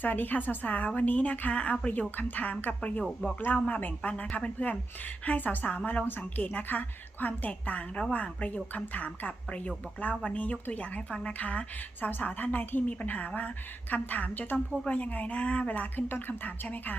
สวัสดีค่ะสาวๆวันนี้นะคะ เอาประโยคคำถามกับประโยคบอกเล่ามาแบ่งปันนะคะเพื่อนๆให้สาวๆมาลองสังเกตนะคะ ความแตกต่างระหว่างประโยคคำถามกับประโยคบอกเล่าวันนี้ยกตัวอย่างให้ฟังนะคะ สาวๆท่านใดที่มีปัญหาว่าคำถามจะต้องพูดว่ายังไงนะเวลาขึ้นต้นคำถามใช่ไหมคะ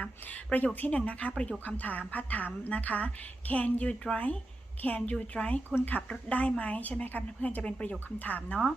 ประโยคที่หนึ่งนะคะประโยคคำถามพัดถามนะคะ Can you drive Can you drive คุณขับรถได้ไหมใช่ไหมคะเพื่อนจะเป็นประโยคคำถามเนาะ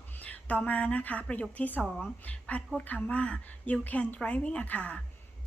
ต่อมานะคะประโยคที่สองพัดพูดคำว่า you can driving อะค่ะ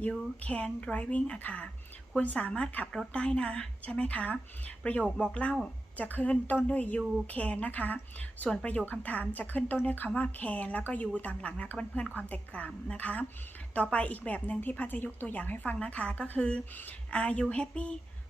you can driving อะค่ะคุณสามารถขับรถได้นะ ใช่ไหมคะ ประโยคบอกเล่าจะขึ้นต้นด้วย you can นะคะ ส่วนประโยคคำถามจะขึ้นต้นด้วยคำว่า can แล้วก็ you ตามหลังนะคะเพื่อนๆความแตกต่างนะคะ ต่อไปอีกแบบหนึ่งที่พัดจะยกตัวอย่างให้ฟังนะคะก็คือ are you happy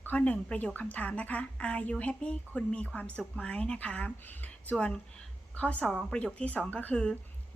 ข้อ 1 ประโยคคำถามนะคะ are you happy คุณมีความสุขไหมนะคะ ส่วนข้อ 2 ประโยคที่ 2 ก็คือ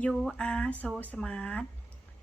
you are so smart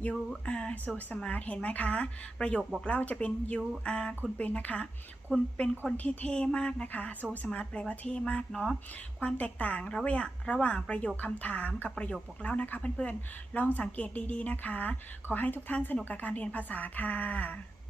you are so smart เห็นไหมคะ ประโยคบอกเล่าจะเป็น you are คุณเป็นนะคะ คุณเป็นคนที่เท่มากนะคะ so smart แปลว่าเท่มากเนาะ ความแตกต่างระหว่างระหว่างประโยคคำถามกับประโยคบอกเล่านะคะเพื่อนๆ ลองสังเกตดีๆนะคะ ขอให้ทุกท่านสนุกกับการเรียนภาษาค่ะ